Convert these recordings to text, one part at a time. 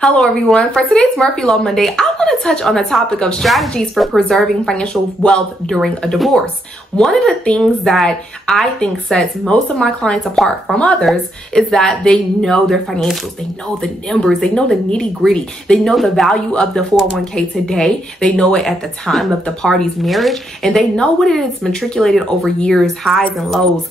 Hello everyone. For today's Murphy Law Monday, I touch on the topic of strategies for preserving financial wealth during a divorce. One of the things that I think sets most of my clients apart from others is that they know their financials. They know the numbers. They know the nitty gritty. They know the value of the 401k today. They know it at the time of the party's marriage and they know what it is matriculated over years, highs and lows,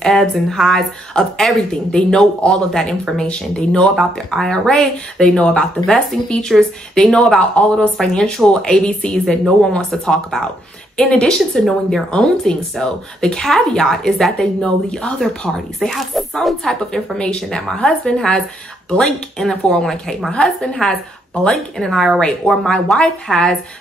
ebbs and highs of everything. They know all of that information. They know about their IRA. They know about the investing features. They know about all of those financial ABCs that no one wants to talk about. In addition to knowing their own things, though, the caveat is that they know the other parties. They have some type of information that my husband has blank in the 401k. My husband has blank in an IRA, or my wife has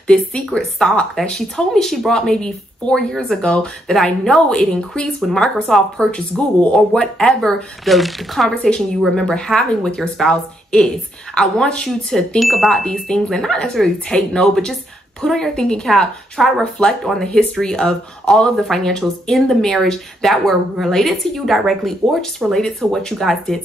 this secret stock that she told me she brought maybe four years ago that I know it increased when Microsoft purchased Google or whatever the, the, conversation you remember having with your spouse is. I want you to think about these things and not necessarily take note, but just put on your thinking cap, try to reflect on the history of all of the financials in the marriage that were related to you directly or just related to what you guys did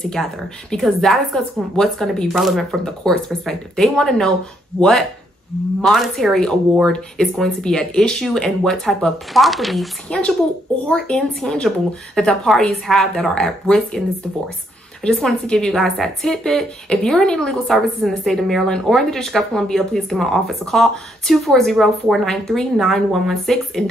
together, because that is what's going to be relevant from the court's perspective. They want to know what monetary award is going to be at issue and what type of property, tangible or intangible, that the parties have that are at risk in this divorce. I just wanted to give you guys that tidbit. If you're in need of legal services in the state of Maryland or in the District of Columbia, please give my office a call, 240-493-9116 and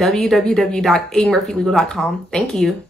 www.amurphylegal.com. Thank you.